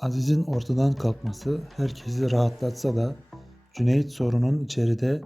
Aziz'in ortadan kalkması herkesi rahatlatsa da Cüneyt sorunun içeride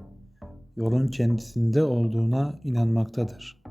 yolun kendisinde olduğuna inanmaktadır.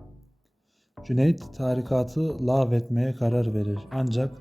Cüneyt tarikatı lağvetmeye karar verir ancak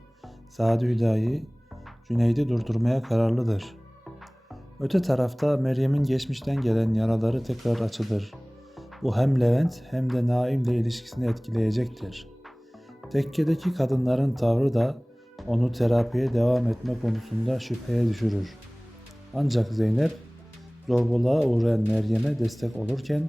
Sadi Hüdayi Cüneyd'i durdurmaya kararlıdır. Öte tarafta Meryem'in geçmişten gelen yaraları tekrar açılır. Bu hem Levent hem de Naim'le ilişkisini etkileyecektir. Tekkedeki kadınların tavrı da onu terapiye devam etme konusunda şüpheye düşürür. Ancak Zeynep zorbalığa uğrayan Meryem'e destek olurken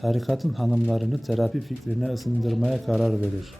tarikatın hanımlarını terapi fikrine ısındırmaya karar verir.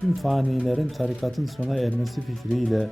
Tüm fanilerin tarikatın sona ermesi fikriyle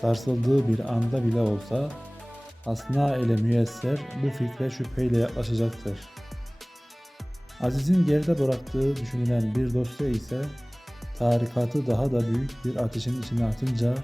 sarsıldığı bir anda bile olsa Asna ile müyesser bu fikre şüpheyle yaklaşacaktır. Aziz'in geride bıraktığı düşünülen bir dosya ise tarikatı daha da büyük bir ateşin içine atınca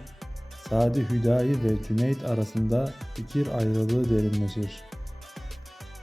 Sadi Hüdayi ve Cüneyt arasında fikir ayrılığı derinleşir.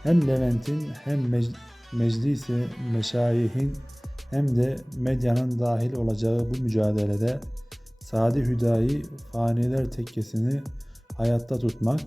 Hem Levent'in hem mec- meclisi meşayihin hem de medyanın dahil olacağı bu mücadelede Sadi Hüdayi faniler tekkesini hayatta tutmak,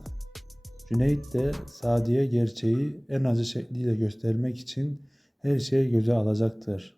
Cüneyt de Sadi'ye gerçeği en acı şekliyle göstermek için her şeyi göze alacaktır.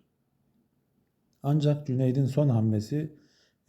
Ancak Cüneyd'in son hamlesi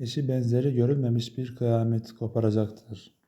eşi benzeri görülmemiş bir kıyamet koparacaktır.